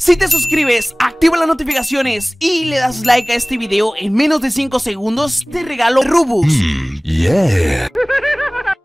Si te suscribes, activa las notificaciones y le das like a este video en menos de 5 segundos, te regalo Robux. Hmm, yeah.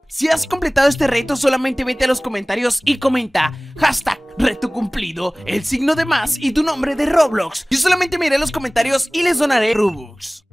Si has completado este reto, solamente vete a los comentarios y comenta hashtag reto cumplido, el signo de más y tu nombre de Roblox. Yo solamente miré los comentarios y les donaré Robux.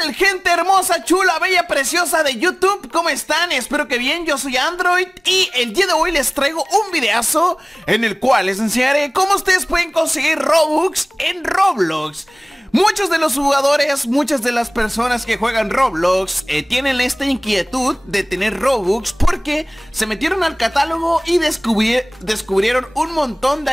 Gente hermosa, chula, bella, preciosa de YouTube ¿Cómo están? Espero que bien, yo soy Android Y el día de hoy les traigo un videazo En el cual les enseñaré cómo ustedes pueden conseguir Robux en Roblox Muchos de los jugadores, muchas de las personas que juegan Roblox eh, tienen esta inquietud de tener Robux porque se metieron al catálogo y descubrieron un montón de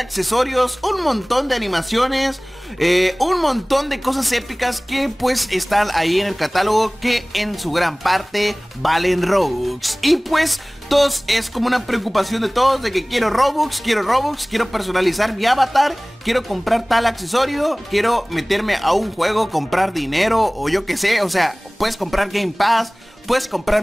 accesorios, un montón de animaciones, eh, un montón de cosas épicas que pues están ahí en el catálogo que en su gran parte valen Robux. Y pues todos es como una preocupación de todos de que quiero Robux, quiero Robux, quiero personalizar mi avatar, quiero comprar tal accesorio, quiero meterme a un juego, comprar dinero o yo que sé, o sea, puedes comprar Game Pass, puedes comprar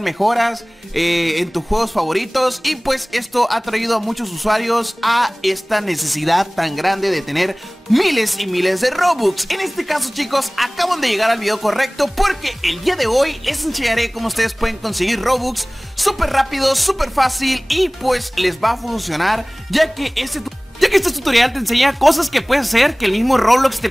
mejoras eh, en tus juegos favoritos y pues esto ha traído a muchos usuarios a esta necesidad tan grande de tener miles y miles de Robux. En este caso chicos, acaban de llegar al video correcto porque el día de hoy les enseñaré cómo ustedes pueden conseguir Robux súper rápido, súper fácil y pues les va a funcionar ya que este ya que este tutorial te enseña cosas que puedes hacer que el mismo Roblox te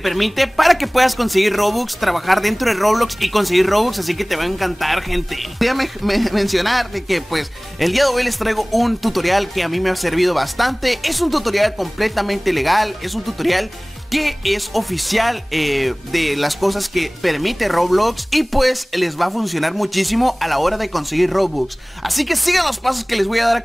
permite para que puedas conseguir Robux, trabajar dentro de Roblox y conseguir Robux, así que te va a encantar, gente. Déjame mencionar de que pues el día de hoy les traigo un tutorial que a mí me ha servido bastante. Es un tutorial completamente legal, es un tutorial que es oficial eh, de las cosas que permite Roblox y pues les va a funcionar muchísimo a la hora de conseguir Robux. Así que sigan los pasos que les voy a dar a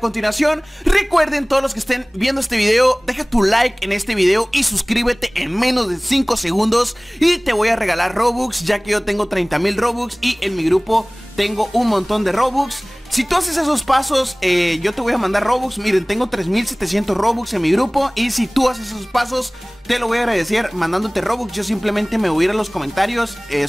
continuación. Recuerden todos los que estén viendo este video, deja tu like en este video y suscríbete en menos de 5 segundos y te voy a regalar Robux ya que yo tengo 30 mil Robux y en mi grupo tengo un montón de Robux. Si tú haces esos pasos, eh, yo te voy a mandar Robux. Miren, tengo 3700 Robux en mi grupo. Y si tú haces esos pasos, te lo voy a agradecer mandándote Robux. Yo simplemente me voy a ir a los comentarios. Eh,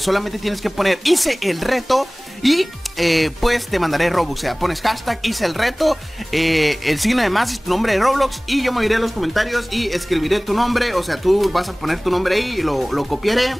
solamente tienes que poner hice el reto. Y eh, pues te mandaré Robux. O sea, pones hashtag hice el reto. el signo de más y tu nombre de Roblox. Y yo me iré a los comentarios y escribiré tu nombre. O sea, tú vas a poner tu nombre ahí y lo, lo copiaré.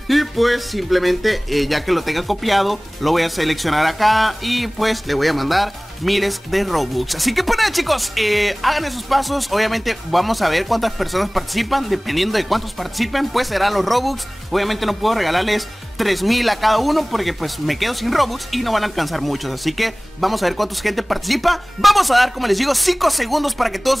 Y pues simplemente eh, ya que lo tenga copiado Lo voy a seleccionar acá Y pues le voy a mandar miles de Robux. Así que pues chicos, eh, hagan esos pasos. Obviamente vamos a ver cuántas personas participan. Dependiendo de cuántos participen Pues serán los Robux. Obviamente no puedo regalarles 3000 a cada uno porque pues me quedo sin Robux y no van a alcanzar muchos. Así que vamos a ver cuántos gente participa. Vamos a dar como les digo 5 segundos para que todos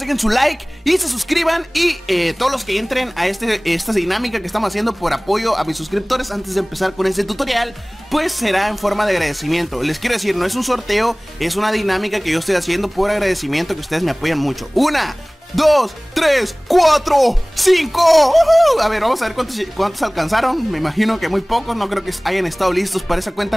dejen su like y se suscriban Y eh, todos los que entren a este, esta dinámica que estamos haciendo por apoyo a mis suscriptores Antes de empezar con este tutorial Pues será en forma de agradecimiento. Les quiero decir, no es un sorteo, es una dinámica que yo estoy haciendo por agradecimiento que ustedes me apoyan mucho. Una, 2, 3, 4, 5 A ver, vamos a ver cuántos, cuántos alcanzaron. Me imagino que muy pocos, no creo que hayan estado listos para esa cuenta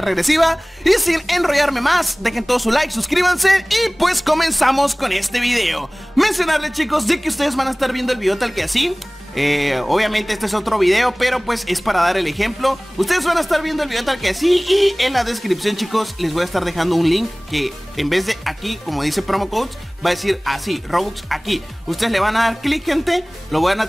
regresiva. Y sin enrollarme más, dejen todo su like, suscríbanse Y pues comenzamos con este video. Mencionarles chicos de que ustedes van a estar viendo el video tal que así eh, obviamente este es otro video, pero pues es para dar el ejemplo. Ustedes van a estar viendo el video tal que así Y en la descripción chicos les voy a estar dejando un link Que en vez de aquí, como dice promo codes Va a decir así, Robux aquí. Ustedes le van a dar clic gente Lo van a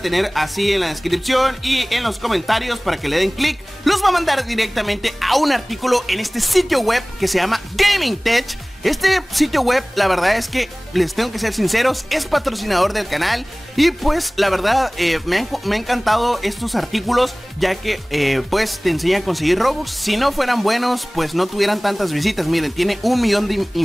tener así en la descripción Y en los comentarios para que le den clic. Los va a mandar directamente a un artículo en este sitio web que se llama Gaming Tech este sitio web, la verdad es que les tengo que ser sinceros, es patrocinador del canal y pues la verdad eh, me, han, encantado estos artículos ya que eh, pues te enseñan a conseguir Robux. Si no fueran buenos, pues no tuvieran tantas visitas. Miren, tiene un millón y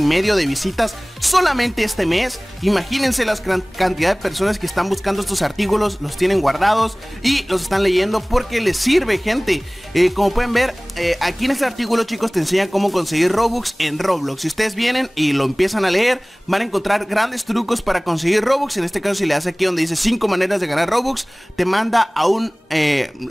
medio de visitas solamente este mes. Imagínense la cantidad de personas que están buscando estos artículos, los tienen guardados y los están leyendo porque les sirve, gente. Eh, como pueden ver, aquí en este artículo, chicos, te enseñan cómo conseguir Robux en Roblox. Si ustedes vienen y lo empiezan a leer, van a encontrar grandes trucos para conseguir Robux. En este caso, si le das aquí donde dice 5 maneras de ganar Robux, te manda a un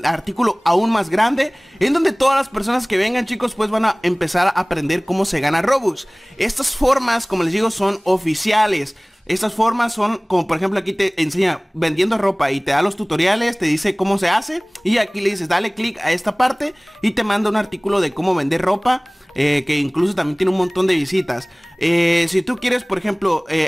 artículo aún más grande en donde todas las personas que vengan chicos pues van a empezar a aprender cómo se gana Robux. Estas formas como les digo son oficiales. Estas formas son como por ejemplo aquí te enseña vendiendo ropa y te da los tutoriales, te dice cómo se hace y aquí le dices dale clic a esta parte y te manda un artículo de cómo vender ropa eh, que incluso también tiene un montón de visitas. Eh, si tú quieres por ejemplo eh,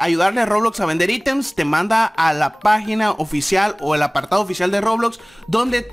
ayudarle a Roblox a vender ítems, te manda a la página oficial o el apartado oficial de Roblox donde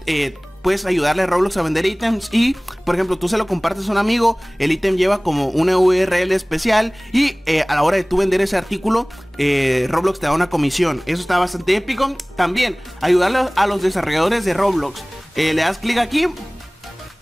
puedes ayudarle a Roblox a vender ítems y, por ejemplo, tú se lo compartes a un amigo, el ítem lleva como una URL especial y eh, a la hora de tú vender ese artículo, eh, Roblox te da una comisión. Eso está bastante épico. También, ayudarle a los desarrolladores de Roblox. Eh, le das clic aquí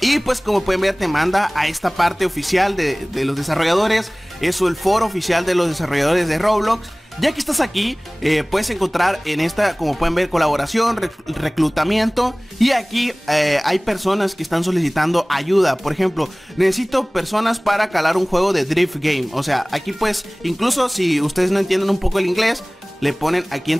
y pues como pueden ver te manda a esta parte oficial de, de los desarrolladores. Eso el foro oficial de los desarrolladores de Roblox. Ya que estás aquí, eh, puedes encontrar en esta, como pueden ver, colaboración, reclutamiento. Y aquí eh, hay personas que están solicitando ayuda. Por ejemplo, necesito personas para calar un juego de Drift Game. O sea, aquí pues, incluso si ustedes no entienden un poco el inglés, le ponen aquí en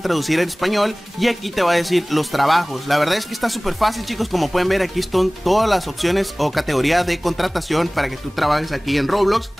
traducir el español y aquí te va a decir los trabajos. La verdad es que está súper fácil chicos, como pueden ver aquí están todas las opciones o categoría de contratación para que tú trabajes aquí en Roblox.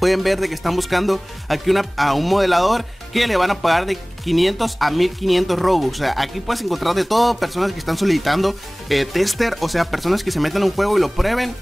Pueden ver de que están buscando aquí una, a un modelador que le van a pagar de 500 a 1500 Robux. O sea, aquí puedes encontrar de todo, personas que están solicitando eh, tester, o sea, personas que se meten en un juego y lo prueben.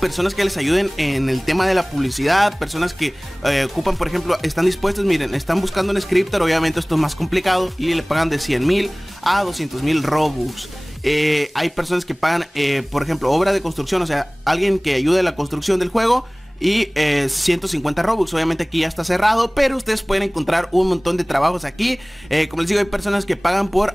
Personas que les ayuden en el tema de la publicidad, personas que eh, ocupan, por ejemplo, están dispuestos, miren, están buscando un scripter, obviamente esto es más complicado y le pagan de 100 mil a 200 mil Robux. Eh, hay personas que pagan, por ejemplo, obra de construcción, o sea, alguien que ayude a la construcción del juego y 150 eh, Robux. Obviamente aquí ya está cerrado, pero ustedes pueden encontrar un montón de trabajos aquí. Eh, como les digo, hay personas que pagan por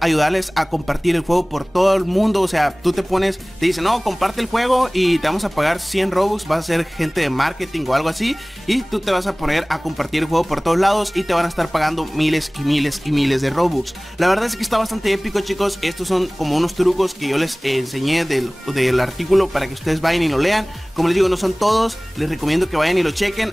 ayudarles a compartir el juego por todo el mundo. O sea, tú te pones, te dicen, no, comparte el juego y te vamos a pagar 100 Robux. Vas a ser gente de marketing o algo así. Y tú te vas a poner a compartir el juego por todos lados y te van a estar pagando miles y miles y miles de Robux. La verdad es que está bastante épico, chicos. Estos son como unos trucos que yo les enseñé del, del artículo para que ustedes vayan y lo lean. Como les digo, no son todos. Les recomiendo que vayan y lo chequen.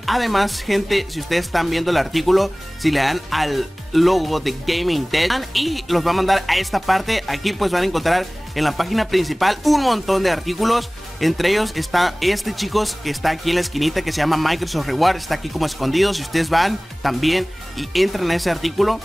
Además, gente, si ustedes están viendo el artículo, si le dan al logo de Gaming Dead y los va a mandar a esta parte, aquí pues van a encontrar en la página principal un montón de artículos. Entre ellos está este chicos que está aquí en la esquinita que se llama Microsoft Reward, está aquí como escondido. Si ustedes van también y entran a ese artículo,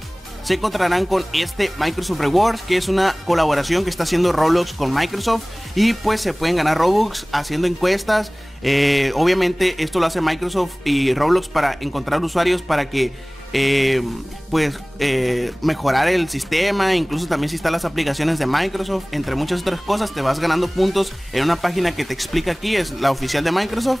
se encontrarán con este Microsoft Rewards que es una colaboración que está haciendo Roblox con Microsoft y pues se pueden ganar Robux haciendo encuestas eh, obviamente esto lo hace Microsoft y Roblox para encontrar usuarios para que eh, pues eh, mejorar el sistema, incluso también si están las aplicaciones de Microsoft, entre muchas otras cosas, te vas ganando puntos en una página que te explica aquí, es la oficial de Microsoft.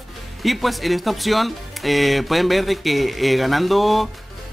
Y pues en esta opción pueden ver de que ganando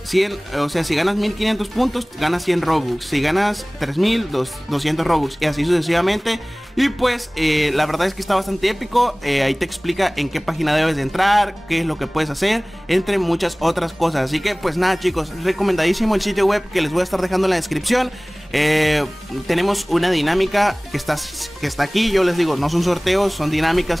100, o sea, si ganas 1500 puntos, ganas 100 Robux. Si ganas 3000, 200 Robux. Y así sucesivamente. Y pues, eh, la verdad es que está bastante épico. Eh, ahí te explica en qué página debes de entrar, qué es lo que puedes hacer, entre muchas otras cosas. Así que, pues nada, chicos, recomendadísimo el sitio web que les voy a estar dejando en la descripción. Eh, tenemos una dinámica que está, que está aquí. Yo les digo, no son sorteos, son dinámicas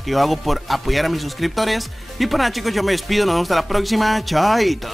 que yo hago por apoyar a mis suscriptores. Y pues nada, chicos, yo me despido. Nos vemos hasta la próxima. Chaito.